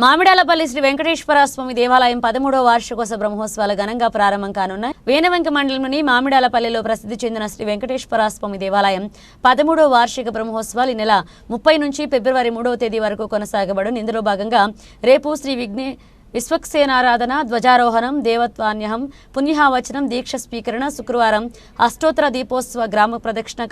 మామిడాలపల్లి శ్రీ వెంకటేశ్వర స్వామి దేవాలయం పదమూడవ వార్షికోత్సవ బ్రహ్మోత్సవాలు ఘనంగా ప్రారంభం కానున్నాయి వేనవంక మండలంలోని మామిడాలపల్లిలో ప్రసిద్ధి చెందిన శ్రీ వెంకటేశ్వర స్వామి దేవాలయం పదమూడవ వార్షిక బ్రహ్మోత్సవాలు ఈ నెల ముప్పై నుంచి ఫిబ్రవరి మూడవ తేదీ వరకు కొనసాగబడు ఇందులో భాగంగా రేపు శ్రీ విఘ్నే విశ్వక్సేనారాధన ధ్వజారోహణం దేవత్వాన్యహం పుణ్యహావచనం దీక్ష స్వీకరణ శుక్రవారం అష్టోత్తర దీపోత్సవ గ్రామ ప్రదక్షిణ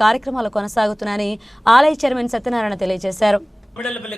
కార్యక్రమాలు కొనసాగుతున్నాయని ఆలయ చైర్మన్ సత్యనారాయణ తెలియజేశారు.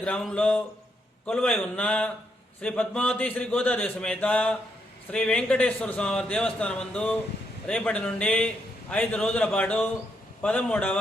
గ్రామంలో కొలువై ఉన్న శ్రీ పద్మావతి శ్రీ గోదాదేవి సమేత శ్రీ వెంకటేశ్వర స్వామి దేవస్థానమందు రేపటి నుండి ఐదు రోజుల పాటు పదమూడవ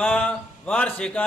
వార్షిక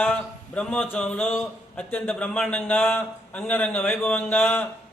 బ్రహ్మోత్సవంలో అత్యంత బ్రహ్మాండంగా అంగరంగ వైభవంగా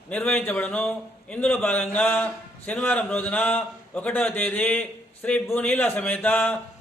నిర్వహించబడను. ఇందులో భాగంగా శనివారం రోజున ఒకటవ తేదీ శ్రీ భూనీల సమేత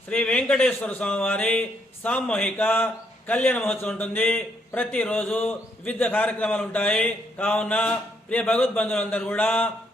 శ్రీ వెంకటేశ్వర స్వామివారి సామూహిక కళ్యాణ మహోత్సవం ఉంటుంది. ప్రతిరోజు వివిధ కార్యక్రమాలు ఉంటాయి. కావున ప్రియ భగవద్బంధువులందరూ కూడా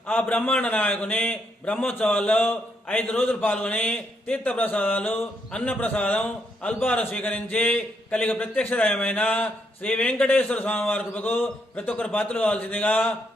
ఆ బ్రహ్మాండ నాయకుని బ్రహ్మోత్సవాల్లో ఐదు రోజులు పాల్గొని తీర్థ ప్రసాదాలు అన్నప్రసాదం అల్పారం స్వీకరించి కలిగి ప్రత్యక్షదాయమైన శ్రీ వెంకటేశ్వర స్వామి వారి కృపకు ప్రతి ఒక్కరు పాత్రలు కావాల్సిందిగా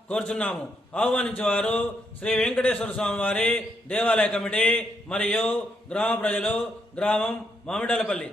కోరుచున్నాము. ఆహ్వానించేవారు శ్రీ వెంకటేశ్వర స్వామి వారి దేవాలయ కమిటీ మరియు గ్రామ ప్రజలు గ్రామం మామిడాలపల్లి.